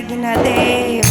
Vignadeva.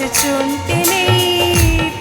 తలచుచుంటిని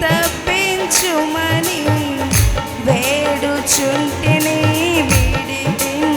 తప్పించుమని వేడుచుంటిని విడిపించుమని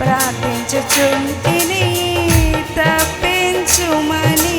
ప్రార్థించుచుంటిని తప్పించుమని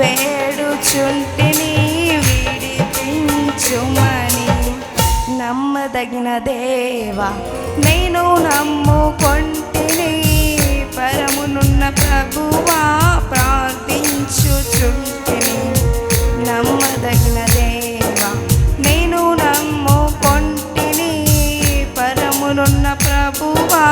వేడుచుంటిని విడిపించుమని నమ్మదగిన దేవా నేను నమ్ముకొంటిని పరమునున్న ప్రభువా. to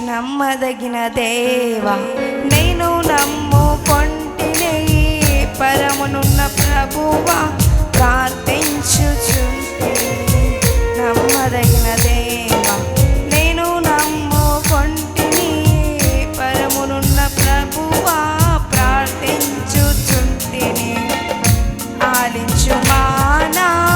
నమ్మదగిన దేవా నేను నమ్ముకొంటినే. పరమునున్న ప్రభువా ప్రార్థించుచుంటే